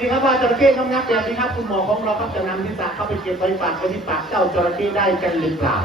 ดีครับว่าจระเข้งับๆแบบนี้ครับคุณหมอของเราครับจะนำที่สระเข้าไปเก็บไว้ปากไว้ที่ปากเจ้าจระเข้ได้กันหรือเปล่า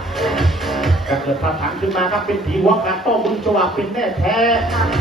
ถ้าเกิดพาถามขึ้นมาครับเป็นผีหัวขาดต้อบุญฉวากเป็นแน่แท้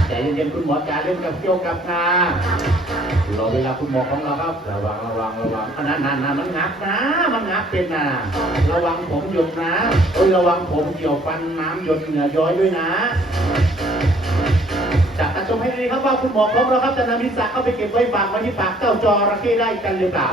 ใจเย็นๆคุณหมอจ๋าเล่นกับเกี่ยวกับงารอเวลาคุณหมอของเราครับระวังระวังระวังนนั้นนั่นหนมันงับนะมันงับเป็นนะระวังผมหยดนะโอ้ยระวังผมเกี่ยวฟันน้ำหยดเหงื่อย้อยด้วยนะ ดีครับว่าคุณหมอของเราครับจะนำมิสระเข้าไปเก็บไว้ฝากไว้ที่ปากเจ้าจระเข้ได้กันหรือเปล่า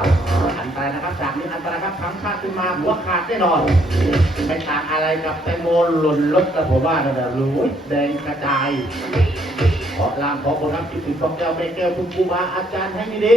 อันตรายนะครับจากนี้อันตรายครับทั้งขาดขึ้นมาหัวขาดแน่นอน ไม่ต่างอะไรกับแตงโมหล่นรถกระผมว่านะรู้ยแดงกระจายขอลางขอคนรับคิดถึงของแก้วแม่แก้วคุณครูบาอาจารย์ให้ดี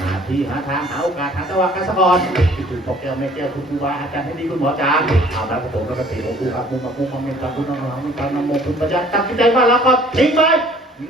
หาที่หาทางหาโอกาสหาจังหวะการสะกอนคิดถึงของแก้วแม่แก้วคุณครูบาอาจารย์ให้ดีคุณหมอจารย์เอาละผมแล้วก็ตีของคุณครับมุมมามุมมาเมตตาคุณน้องๆมีการนำโมคุณประจันตัดสินใจว่าแล้วก็ทิ้งไป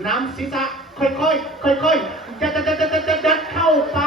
น้ำศีรษะค่อยๆค่อยๆจะจะจะจะจะจะเข้าไป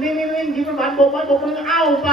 นิ่นี่ยิ้มหวานโบกไม้โบกมือเอ้าไป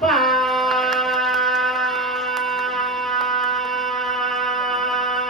ไป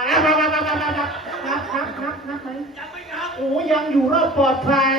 นับนับนับนับไหมยังไม่นับโอ้ยังอยู่รอบปลอดภัย